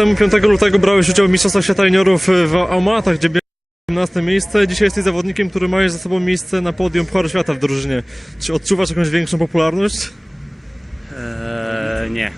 5 lutego brałeś udział w Mistrzostwach Świata Juniorów w Almatach, gdzie biegłeś 17 miejsce. Dzisiaj jesteś zawodnikiem, który ma za sobą miejsce na podium Pucharu Świata w drużynie. Czy odczuwasz jakąś większą popularność? Eee, nie.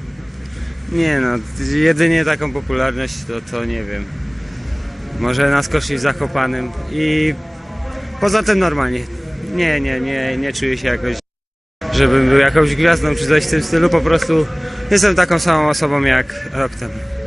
Nie no, jedynie taką popularność to, to nie wiem. Może na skoczni w i poza tym normalnie. Nie, nie, nie, nie czuję się jakoś, żebym był jakąś gwiazdą czy coś w tym stylu. Po prostu jestem taką samą osobą jak rok temu.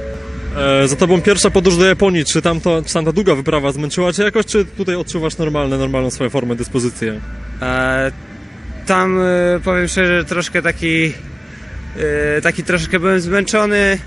E, za tobą pierwsza podróż do Japonii. Czy tamta, czy tamta długa wyprawa zmęczyła cię jakoś, czy tutaj odczuwasz normalne, normalną swoją formę, dyspozycję? E, tam e, powiem szczerze, troszkę taki, e, taki troszkę byłem zmęczony.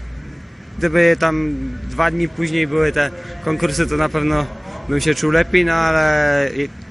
Gdyby tam dwa dni później były te konkursy, to na pewno bym się czuł lepiej, no ale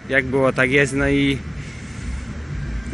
jak było, tak jest. No i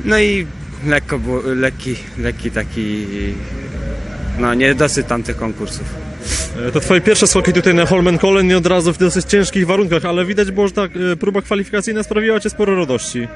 no i lekko było, lekki, lekki taki, no niedosyt tamtych konkursów. E, to twoje pierwsze skoki tutaj na Holmenkollen, nie od razu w dosyć ciężkich warunkach, ale widać było, że ta e, próba kwalifikacyjna sprawiła ci sporo radości.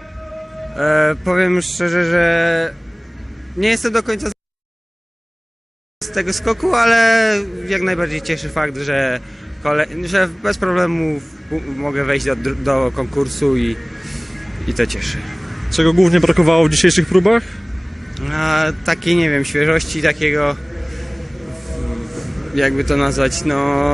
E, powiem szczerze, że nie jestem do końca z tego skoku, ale jak najbardziej cieszy fakt, że, kole- że bez problemu mogę wejść do, do konkursu i, i to cieszy. Czego głównie brakowało w dzisiejszych próbach? A takiej, nie wiem, świeżości, takiego jakby to nazwać, no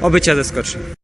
obycia ze skoczni.